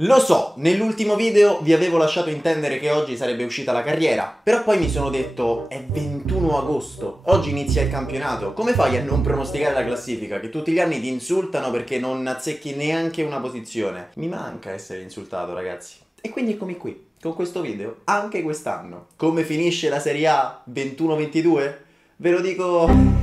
Lo so, nell'ultimo video vi avevo lasciato intendere che oggi sarebbe uscita la carriera, però poi mi sono detto è 21 agosto, oggi inizia il campionato, come fai a non pronosticare la classifica? Che tutti gli anni ti insultano perché non azzecchi neanche una posizione. Mi manca essere insultato ragazzi. E quindi eccomi qui, con questo video, anche quest'anno. Come finisce la Serie A 21-22? Ve lo dico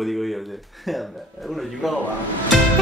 lo dico io, sì. Vabbè, uno ci prova.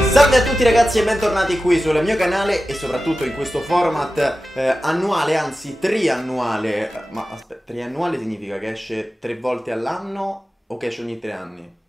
Salve a tutti ragazzi e bentornati qui sul mio canale e soprattutto in questo format eh, annuale, anzi triannuale. Ma aspetta, triannuale significa che esce tre volte all'anno o che esce ogni tre anni?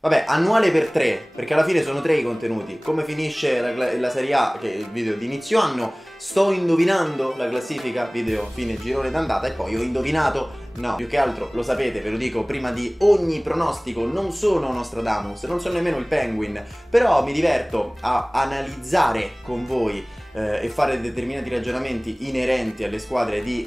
Vabbè, annuale per tre, perché alla fine sono tre i contenuti. Come finisce la, la Serie A, che è il video di inizio anno, sto indovinando la classifica, video fine girone d'andata, e poi ho indovinato No, più che altro lo sapete, ve lo dico prima di ogni pronostico, non sono Nostradamus, non sono nemmeno il Penguin, però mi diverto a analizzare con voi eh, e fare determinati ragionamenti inerenti alle squadre di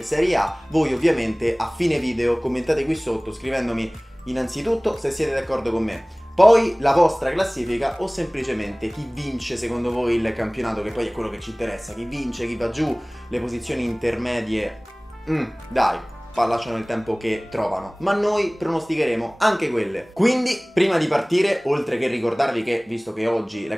Serie A. Voi ovviamente a fine video commentate qui sotto scrivendomi innanzitutto se siete d'accordo con me, poi la vostra classifica o semplicemente chi vince secondo voi il campionato, che poi è quello che ci interessa, chi vince, chi va giù, le posizioni intermedie. Mm, dai, lasciano il tempo che trovano, ma noi pronosticheremo anche quelle. Quindi, prima di partire, oltre che ricordarvi che, visto che oggi la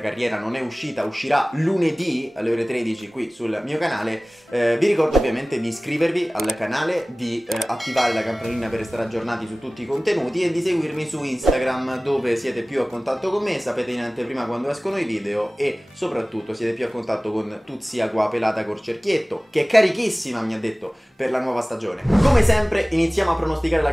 carriera non è uscita, uscirà lunedì alle ore 13 qui sul mio canale, eh, vi ricordo ovviamente di iscrivervi al canale, di eh, attivare la campanellina per restare aggiornati su tutti i contenuti e di seguirmi su Instagram dove siete più a contatto con me, sapete in anteprima quando escono i video e soprattutto siete più a contatto con Tuzia col cerchietto, che è carichissima mi ha detto per la nuova stagione. Come sempre iniziamo a pronosticare la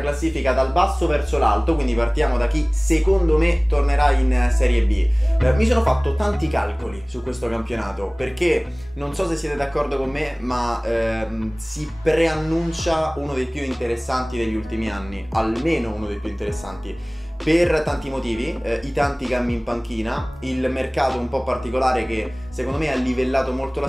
classifica dal basso verso l'alto, quindi partiamo da chi secondo me tornerà in Serie B. Eh, mi sono fatto tanti calcoli su questo campionato perché non so se siete d'accordo con me, ma ehm, si preannuncia uno dei più interessanti degli ultimi anni, almeno uno dei più interessanti per tanti motivi, eh, i tanti cambi in panchina, il mercato un po' particolare che secondo me ha livellato molto la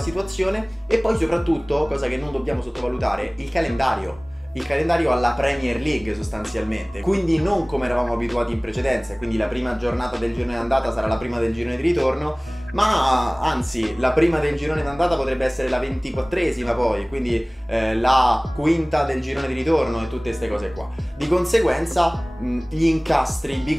situazione e poi soprattutto, cosa che non dobbiamo sottovalutare, il calendario il calendario alla Premier League sostanzialmente, quindi non come eravamo abituati in precedenza, quindi la prima giornata del girone d'andata sarà la prima del girone di ritorno, ma anzi la prima del girone d'andata potrebbe essere la ventiquattresima poi, quindi eh, la quinta del girone di ritorno e tutte queste cose qua. Di conseguenza mh, gli incastri, i big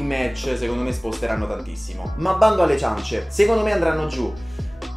match secondo me sposteranno tantissimo. Ma bando alle ciance, secondo me andranno giù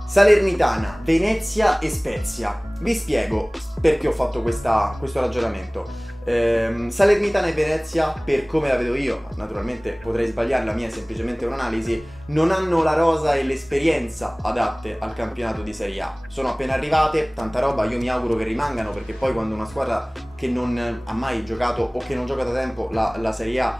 Salernitana, Venezia e Spezia. Vi spiego perché ho fatto questa, questo ragionamento. Ehm, Salernitana e Venezia, per come la vedo io, naturalmente potrei sbagliare, la mia è semplicemente un'analisi, non hanno la rosa e l'esperienza adatte al campionato di Serie A. Sono appena arrivate, tanta roba, io mi auguro che rimangano perché poi quando una squadra che non ha mai giocato o che non gioca da tempo la, la Serie A,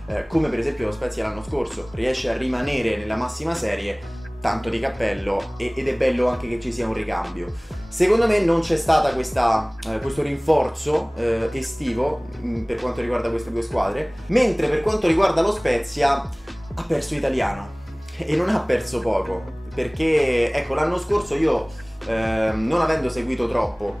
eh, come per esempio lo Spezia l'anno scorso, riesce a rimanere nella massima serie, tanto di cappello ed è bello anche che ci sia un ricambio. Secondo me non c'è stato eh, questo rinforzo eh, estivo mh, mm, per quanto riguarda queste due squadre, mentre per quanto riguarda lo Spezia ha perso italiano e non ha perso poco, perché ecco l'anno scorso io eh, non avendo seguito troppo,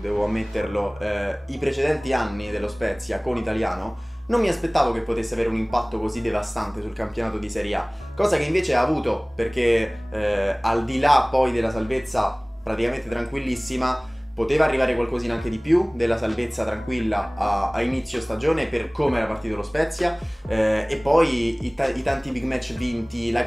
devo ammetterlo, eh, i precedenti anni dello Spezia con italiano, non mi aspettavo che potesse avere un impatto così devastante sul campionato di Serie A, cosa che invece ha avuto perché eh, al di là poi della salvezza praticamente tranquillissima, poteva arrivare qualcosina anche di più della salvezza tranquilla a, a inizio stagione per come era partito lo Spezia eh, e poi i, ta- i tanti big match vinti, la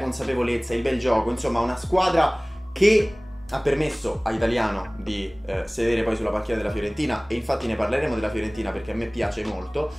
consapevolezza, il bel gioco, insomma una squadra che ha permesso a Italiano di eh, sedere poi sulla panchina della Fiorentina e infatti ne parleremo della Fiorentina perché a me piace molto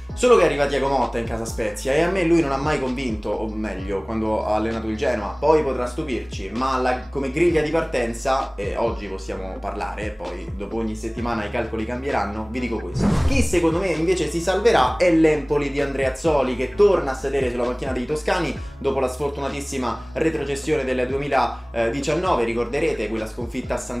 Solo che arriva Diego Motta in casa Spezia e a me lui non ha mai convinto, o meglio, quando ha allenato il Genoa. Poi potrà stupirci, ma la, come griglia di partenza, e oggi possiamo parlare, poi dopo ogni settimana i calcoli cambieranno, vi dico questo. Chi secondo me invece si salverà è l'Empoli di Andrea Zoli che torna a sedere sulla macchina dei toscani dopo la sfortunatissima retrocessione del 2019, ricorderete quella sconfitta a San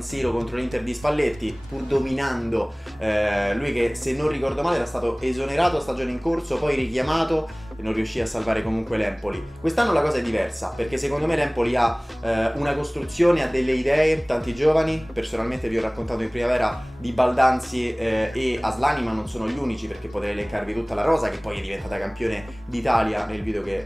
Siro contro l'Inter di Spalletti, pur dominando eh, lui che se non ricordo male era stato esonerato a stagione stagione in corso, poi richiamato non riuscì a salvare comunque l'Empoli. Quest'anno la cosa è diversa, perché secondo me l'Empoli ha eh, una costruzione, ha delle idee, tanti giovani, personalmente vi ho raccontato in primavera di Baldanzi eh, e Aslani, ma non sono gli unici perché potrei elencarvi tutta la rosa che poi è diventata campione d'Italia nel video che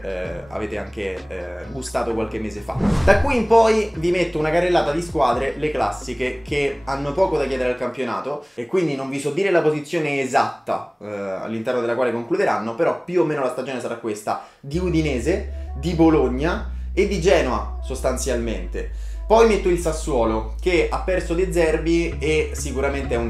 eh, avete anche eh, gustato qualche mese fa. Da qui in poi vi metto una carrellata di squadre, le classiche, che hanno poco da chiedere al campionato e quindi non vi so dire la posizione esatta eh, all'interno della quale concluderanno, però più o meno la stagione sarà questa di Udinese, di Bologna e di Genoa sostanzialmente. Poi metto il Sassuolo che ha perso De Zerbi e sicuramente è un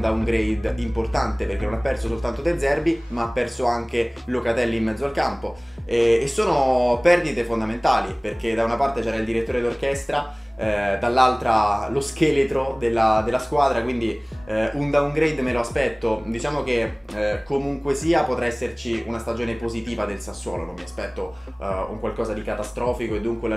downgrade importante perché non ha perso soltanto De Zerbi ma ha perso anche Locatelli in mezzo al campo e, e sono perdite fondamentali perché da una parte c'era il direttore d'orchestra eh, dall'altra lo scheletro della, della squadra, quindi eh, un downgrade me lo aspetto. Diciamo che eh, comunque sia potrà esserci una stagione positiva del Sassuolo, non mi aspetto eh, un qualcosa di catastrofico e dunque la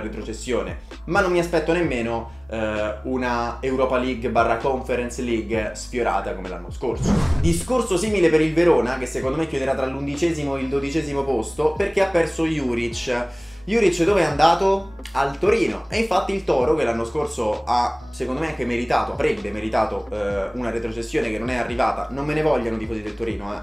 retrocessione, ma non mi aspetto nemmeno eh, una Europa League barra Conference League sfiorata come l'anno scorso. Discorso simile per il Verona, che secondo me chiuderà tra l'undicesimo e il dodicesimo posto, perché ha perso Juric. Juric dove è andato? Al Torino. E infatti il Toro, che l'anno scorso ha, secondo me, anche meritato, avrebbe meritato eh, una retrocessione che non è arrivata. Non me ne vogliano i tifosi del Torino, eh.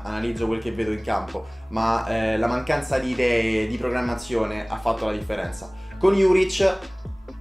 analizzo quel che vedo in campo, ma eh, la mancanza di idee, di programmazione ha fatto la differenza. Con Juric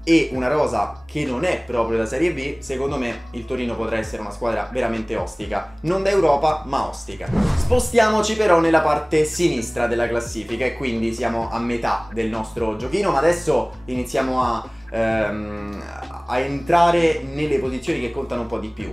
e una rosa che non è proprio da Serie B, secondo me il Torino potrà essere una squadra veramente ostica. Non da Europa, ma ostica. Spostiamoci però nella parte sinistra della classifica e quindi siamo a metà del nostro giochino, ma adesso iniziamo a, ehm, a entrare nelle posizioni che contano un po' di più.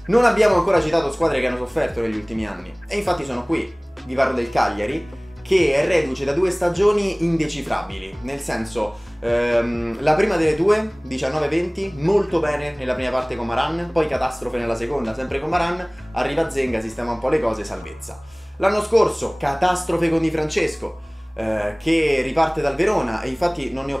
Non abbiamo ancora citato squadre che hanno sofferto negli ultimi anni e infatti sono qui. Vi parlo del Cagliari, che è reduce da due stagioni indecifrabili, nel senso ehm, la prima delle due, 19-20, molto bene nella prima parte con Maran, poi catastrofe nella seconda, sempre con Maran, arriva Zenga, sistema un po' le cose, salvezza. L'anno scorso, catastrofe con Di Francesco, eh, che riparte dal Verona e infatti non ne ho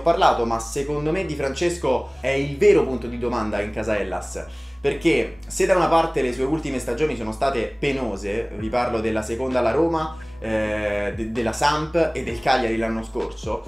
parlato, ma secondo me Di Francesco è il vero punto di domanda in casa Hellas perché se da una parte le sue ultime stagioni sono state penose, vi parlo della seconda alla Roma, eh, de- della Samp e del Cagliari l'anno scorso,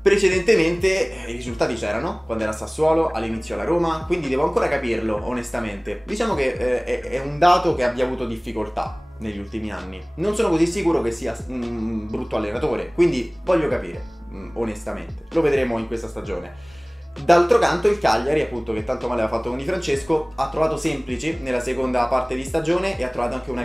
precedentemente eh, i risultati c'erano quando era Sassuolo, all'inizio alla Roma, quindi devo ancora capirlo onestamente. Diciamo che eh, è, è un dato che abbia avuto difficoltà negli ultimi anni. Non sono così sicuro che sia un brutto allenatore, quindi voglio capire, mm, onestamente. Lo vedremo in questa stagione. D'altro canto il Cagliari, appunto, che tanto male aveva fatto con Di Francesco, ha trovato semplici nella seconda parte di stagione e ha trovato anche una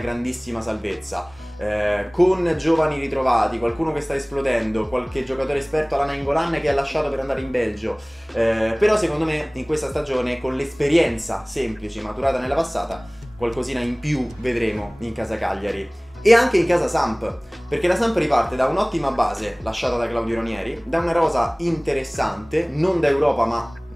grandissima salvezza. Eh, con giovani ritrovati, qualcuno che sta esplodendo, qualche giocatore esperto alla Nainggolan che ha lasciato per andare in Belgio. Eh, però secondo me in questa stagione, con l'esperienza semplice maturata nella passata, qualcosina in più vedremo in casa Cagliari e anche in casa Samp, perché la Samp riparte da un'ottima base lasciata da Claudio Ronieri, da una rosa interessante, non da Europa ma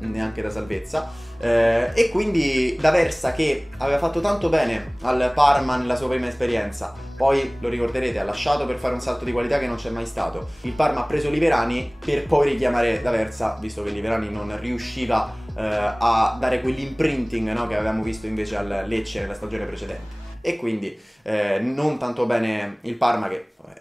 neanche da salvezza, eh, e quindi da Versa che aveva fatto tanto bene al Parma nella sua prima esperienza, poi lo ricorderete ha lasciato per fare un salto di qualità che non c'è mai stato. Il Parma ha preso Liverani per poi richiamare da Versa, visto che Liverani non riusciva eh, a dare quell'imprinting no, che avevamo visto invece al Lecce nella stagione precedente e quindi eh, non tanto bene il Parma che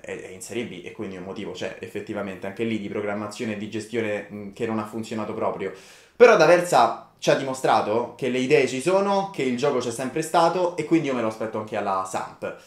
è in Serie B e quindi un motivo c'è effettivamente anche lì di programmazione e di gestione mh, che non ha funzionato proprio. Però D'Aversa ci ha dimostrato che le idee ci sono, che il gioco c'è sempre stato e quindi io me lo aspetto anche alla Samp.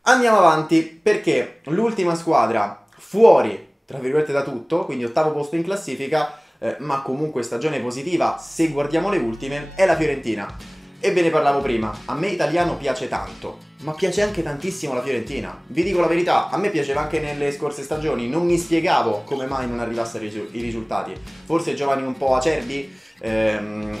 Andiamo avanti perché l'ultima squadra fuori, tra virgolette, da tutto, quindi ottavo posto in classifica, eh, ma comunque stagione positiva se guardiamo le ultime, è la Fiorentina. E ve ne parlavo prima, a me italiano piace tanto, ma piace anche tantissimo la Fiorentina. Vi dico la verità, a me piaceva anche nelle scorse stagioni, non mi spiegavo come mai non arrivassero i risultati. Forse giovani un po' acerbi, ehm,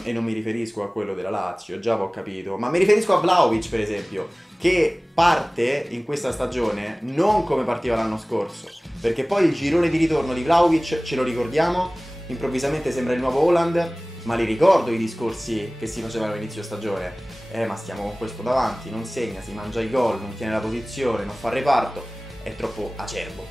e non mi riferisco a quello della Lazio, già ho capito, ma mi riferisco a Vlaovic per esempio, che parte in questa stagione non come partiva l'anno scorso, perché poi il girone di ritorno di Vlaovic, ce lo ricordiamo, improvvisamente sembra il nuovo Holland, ma li ricordo i discorsi che si facevano all'inizio stagione. Eh, ma stiamo con questo davanti, non segna, si mangia i gol, non tiene la posizione, non fa reparto. È troppo acerbo,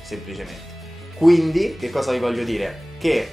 semplicemente. Quindi, che cosa vi voglio dire? Che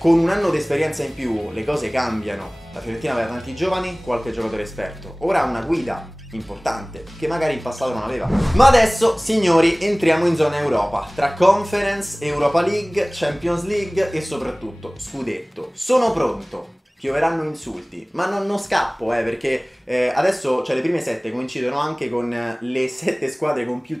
con un anno di esperienza in più le cose cambiano. La Fiorentina aveva tanti giovani, qualche giocatore esperto. Ora ha una guida importante che magari in passato non aveva. Ma adesso, signori, entriamo in zona Europa, tra Conference, Europa League, Champions League e soprattutto Scudetto. Sono pronto. Pioveranno insulti, ma non, non scappo, eh, perché eh, adesso cioè, le prime sette coincidono anche con eh, le sette squadre con più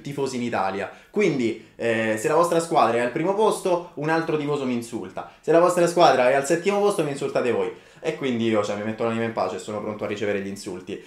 tifosi in Italia. Quindi, eh, se la vostra squadra è al primo posto, un altro tifoso mi insulta. Se la vostra squadra è al settimo posto, mi insultate voi. E quindi io cioè, mi metto l'anima in pace e sono pronto a ricevere gli insulti.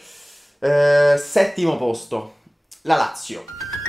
Eh, settimo posto, la Lazio.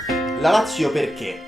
La Lazio perché?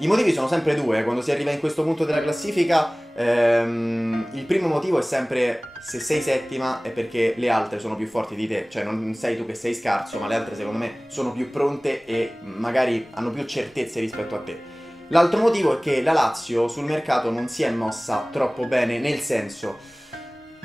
I motivi sono sempre due, quando si arriva in questo punto della classifica, ehm, il primo motivo è sempre se sei settima è perché le altre sono più forti di te, cioè non sei tu che sei scarso, ma le altre secondo me sono più pronte e magari hanno più certezze rispetto a te. L'altro motivo è che la Lazio sul mercato non si è mossa troppo bene, nel senso,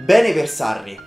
bene per Sarri,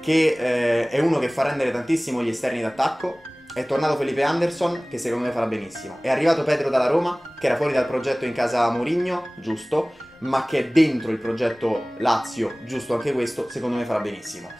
che eh, è uno che fa rendere tantissimo gli esterni d'attacco. È tornato Felipe Anderson, che secondo me farà benissimo. È arrivato Pedro dalla Roma, che era fuori dal progetto in casa Mourinho, giusto, ma che è dentro il progetto Lazio, giusto anche questo, secondo me farà benissimo.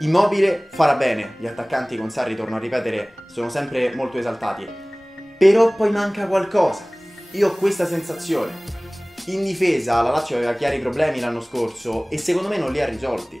Immobile farà bene, gli attaccanti con Sarri, torno a ripetere, sono sempre molto esaltati. Però poi manca qualcosa. Io ho questa sensazione. In difesa la Lazio aveva chiari problemi l'anno scorso e secondo me non li ha risolti.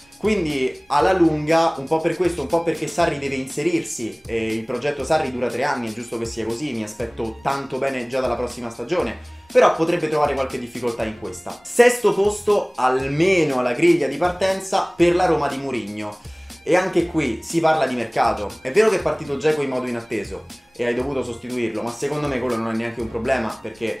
Quindi alla lunga, un po' per questo, un po' perché Sarri deve inserirsi, e il progetto Sarri dura tre anni, è giusto che sia così, mi aspetto tanto bene già dalla prossima stagione, però potrebbe trovare qualche difficoltà in questa. Sesto posto, almeno alla griglia di partenza, per la Roma di Murigno. E anche qui si parla di mercato. È vero che è partito Geco in modo inatteso e hai dovuto sostituirlo, ma secondo me quello non è neanche un problema perché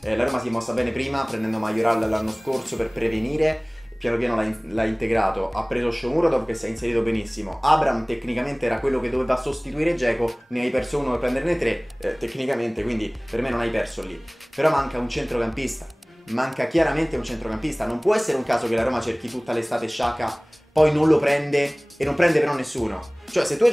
eh, la Roma si è mossa bene prima prendendo Majoral l'anno scorso per prevenire piano piano l'ha, in- l'ha integrato, ha preso Shomurodov che si è inserito benissimo, Abram tecnicamente era quello che doveva sostituire Geco, ne hai perso uno per prenderne tre, eh, tecnicamente, quindi per me non hai perso lì. Però manca un centrocampista, manca chiaramente un centrocampista, non può essere un caso che la Roma cerchi tutta l'estate Shaka, poi non lo prende e non prende però nessuno. Cioè se tu hai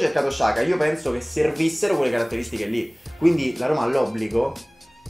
cercato Shaka, io penso che servissero quelle caratteristiche lì, quindi la Roma ha l'obbligo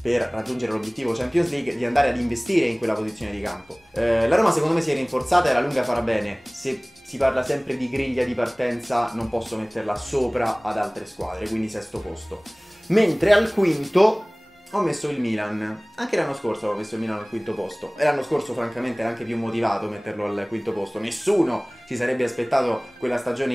per raggiungere l'obiettivo Champions League di andare ad investire in quella posizione di campo. Eh, la Roma secondo me si è rinforzata e alla lunga farà bene. Se si parla sempre di griglia di partenza non posso metterla sopra ad altre squadre, quindi sesto posto. Mentre al quinto ho messo il Milan. Anche l'anno scorso avevo messo il Milan al quinto posto. E l'anno scorso, francamente, era anche più motivato metterlo al quinto posto. Nessuno si sarebbe aspettato quella stagione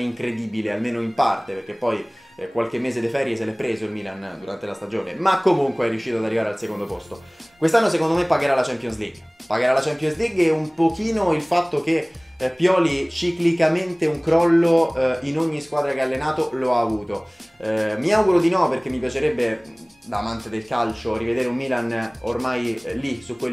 incredibile, almeno in parte, perché poi eh, qualche mese di ferie se l'è preso il Milan durante la stagione. Ma comunque è riuscito ad arrivare al secondo posto. Quest'anno, secondo me, pagherà la Champions League. Pagherà la Champions League e un pochino il fatto che eh, Pioli ciclicamente un crollo eh, in ogni squadra che ha allenato lo ha avuto. Eh, mi auguro di no perché mi piacerebbe da amante del calcio rivedere un Milan ormai eh, lì su quel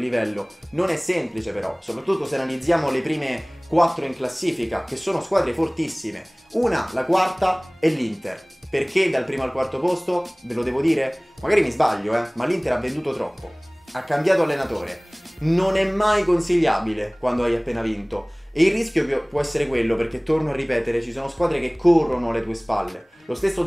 livello. Non è semplice però, soprattutto se analizziamo le prime quattro in classifica che sono squadre fortissime. Una, la quarta, è l'Inter. Perché dal primo al quarto posto? Ve lo devo dire? Magari mi sbaglio, eh, ma l'Inter ha venduto troppo. Ha cambiato allenatore. Non è mai consigliabile quando hai appena vinto e il rischio può essere quello, perché torno a ripetere, ci sono squadre che corrono alle tue spalle. Lo stesso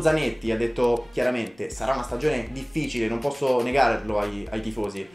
Zanetti ha detto chiaramente, sarà una stagione difficile, non posso negarlo ai, ai tifosi.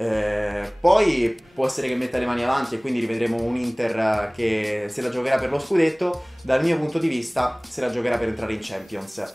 Eh, poi può essere che metta le mani avanti e quindi rivedremo un Inter che se la giocherà per lo scudetto. Dal mio punto di vista, se la giocherà per entrare in Champions.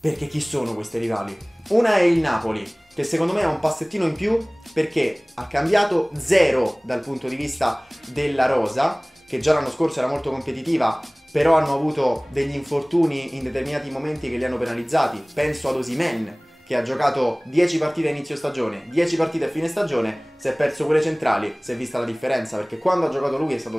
Perché chi sono queste rivali? Una è il Napoli, che secondo me ha un passettino in più perché ha cambiato zero dal punto di vista della rosa che già l'anno scorso era molto competitiva, però hanno avuto degli infortuni in determinati momenti che li hanno penalizzati. Penso ad Osimen, che ha giocato 10 partite a inizio stagione, 10 partite a fine stagione, si è perso quelle centrali, si è vista la differenza, perché quando ha giocato lui è stato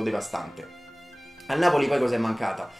devastante. Al Napoli poi cosa è mancata?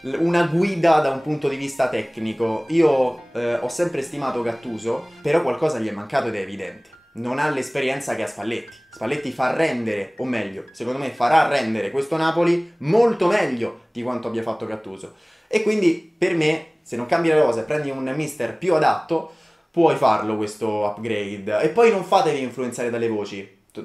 Una guida da un punto di vista tecnico. Io eh, ho sempre stimato Gattuso, però qualcosa gli è mancato ed è evidente non ha l'esperienza che ha Spalletti. Spalletti fa rendere, o meglio, secondo me farà rendere questo Napoli molto meglio di quanto abbia fatto Gattuso. E quindi per me, se non cambi le cose e prendi un mister più adatto, puoi farlo questo upgrade. E poi non fatevi influenzare dalle voci,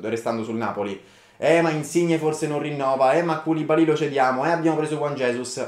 restando sul Napoli. Eh, ma Insigne forse non rinnova, eh, ma Koulibaly lo cediamo, eh, abbiamo preso Juan Jesus.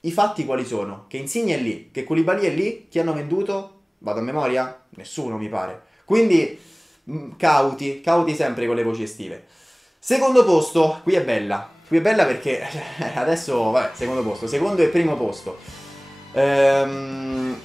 I fatti quali sono? Che Insigne è lì, che Koulibaly è lì, chi hanno venduto? Vado a memoria? Nessuno mi pare. Quindi cauti, cauti sempre con le voci estive. Secondo posto, qui è bella. Qui è bella perché adesso, vabbè, secondo posto, secondo e primo posto. Ehm,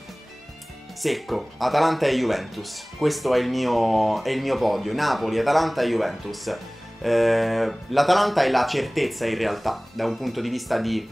secco, Atalanta e Juventus. Questo è il mio, è il mio podio. Napoli, Atalanta e Juventus. Eh, L'Atalanta è la certezza in realtà, da un punto di vista di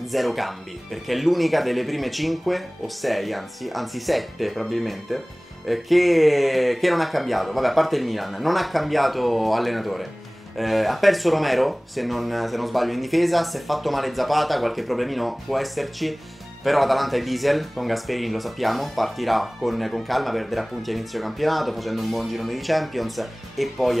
zero cambi, perché è l'unica delle prime 5 o 6, anzi, anzi 7 probabilmente, eh, che, che non ha cambiato. Vabbè, a parte il Milan, non ha cambiato allenatore. Eh, ha perso Romero, se non, se non, sbaglio, in difesa. Si è fatto male Zapata, qualche problemino può esserci. Però l'Atalanta è diesel, con Gasperini lo sappiamo, partirà con, con calma, perderà punti a inizio campionato, facendo un buon girone di Champions e poi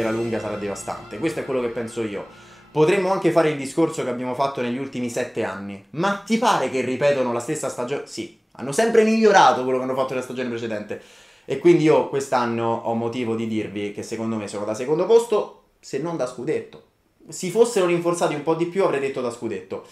alla lunga sarà devastante. Questo è quello che penso io. Potremmo anche fare il discorso che abbiamo fatto negli ultimi sette anni. Ma ti pare che ripetono la stessa stagione? Sì, hanno sempre migliorato quello che hanno fatto nella stagione precedente. E quindi io quest'anno ho motivo di dirvi che secondo me sono da secondo posto se non da scudetto. Si fossero rinforzati un po' di più avrei detto da scudetto.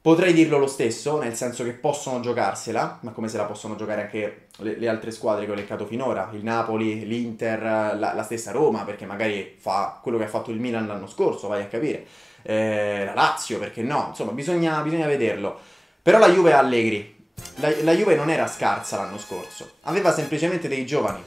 Potrei dirlo lo stesso, nel senso che possono giocarsela, ma come se la possono giocare anche le, le altre squadre che ho leccato finora, il Napoli, l'Inter, la, la, stessa Roma, perché magari fa quello che ha fatto il Milan l'anno scorso, vai a capire, eh, la Lazio, perché no, insomma bisogna, bisogna vederlo. Però la Juve ha Allegri, la, la Juve non era scarsa l'anno scorso, aveva semplicemente dei giovani,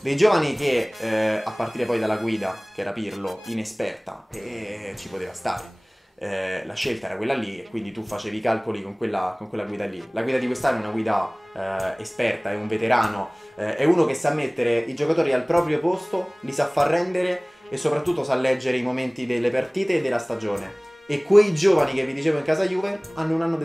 dei giovani che, eh, a partire poi dalla guida, che era Pirlo, inesperta, e ci poteva stare. Eh, la scelta era quella lì e quindi tu facevi i calcoli con quella, con quella guida lì. La guida di quest'anno è una guida eh, esperta, è un veterano, eh, è uno che sa mettere i giocatori al proprio posto, li sa far rendere e soprattutto sa leggere i momenti delle partite e della stagione. E quei giovani che vi dicevo in casa Juve hanno un anno di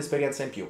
esperienza in più.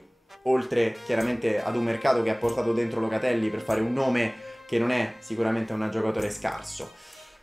Oltre chiaramente ad un mercato che ha portato dentro Locatelli per fare un nome che non è sicuramente un giocatore scarso.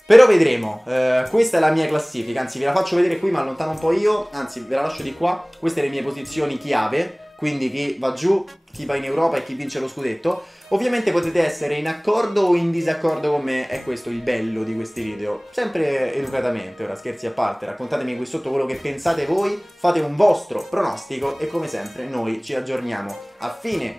Però vedremo, eh, questa è la mia classifica, anzi ve la faccio vedere qui ma allontano un po' io, anzi ve la lascio di qua, queste le mie posizioni chiave, quindi chi va giù, chi va in Europa e chi vince lo scudetto. Ovviamente potete essere in accordo o in disaccordo con me, è questo il bello di questi video, sempre educatamente, ora scherzi a parte, raccontatemi qui sotto quello che pensate voi, fate un vostro pronostico e come sempre noi ci aggiorniamo a fine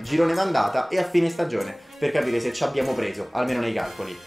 girone d'andata e a fine stagione per capire se ci abbiamo preso, almeno nei calcoli.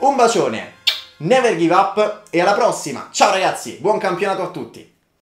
Un bacione, never give up e alla prossima! Ciao ragazzi, buon campionato a tutti!